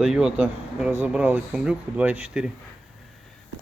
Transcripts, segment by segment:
Toyota розібрали камлюху 2.4.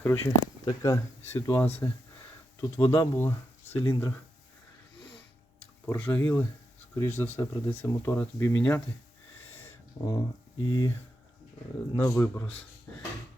Коротше, така ситуація. Тут вода була в циліндрах. Поржавіли. Скоріш за все придеться мотора тобі міняти. О, і е, на виброс.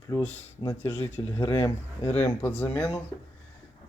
Плюс натяжитель ГРМ, ГРМ під заміну.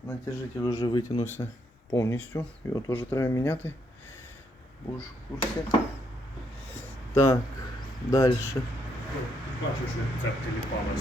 Натяжитель вже витягнувся повністю. Його теж треба міняти. Будеш в курсі. Так, далі. Бачу, що це.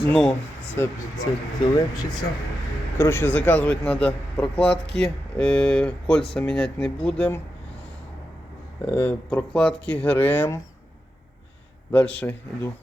Ну, це, це тілепчиться. Коротше, заказувати треба прокладки. Е, кольця міняти не будемо. Е, прокладки, ГРМ. Далі йду.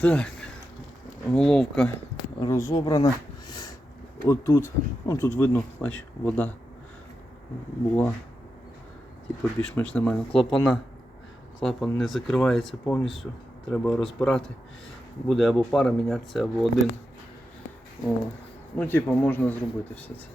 Так, головка розобрана. Отут, ну тут видно, бач, вода була. Типу більш-менш нормально. Клапана. Клапан не закривається повністю. Треба розбирати. Буде або пара мінятися, або один. О. Ну, типу, можна зробити все це.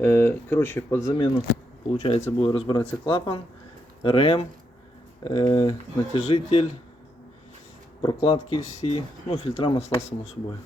Е, коротше, під заміну виходить, буде розбиратися клапан, рем, е, натяжитель, прокладки всі, ну, фільтра масла само собою.